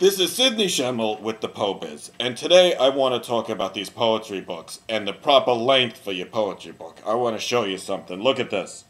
This is Sidney Schemmel with the Po Bizz, and today I want to talk about these poetry books and the proper length for your poetry book. I want to show you something. Look at this.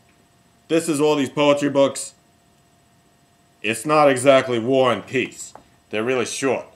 This is all these poetry books. It's not exactly War and Peace. They're really short.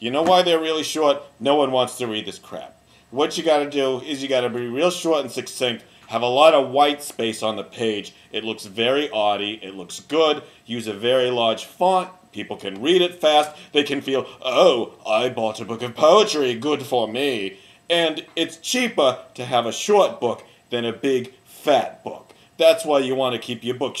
You know why they're really short? No one wants to read this crap. What you gotta do is you gotta be real short and succinct, have a lot of white space on the page. It looks very arty, it looks good, use a very large font, People can read it fast. They can feel, oh, I bought a book of poetry, good for me. And it's cheaper to have a short book than a big, fat book. That's why you want to keep your books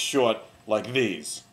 short like these.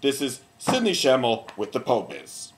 This is Sidney Schemmel with the Po Bizz.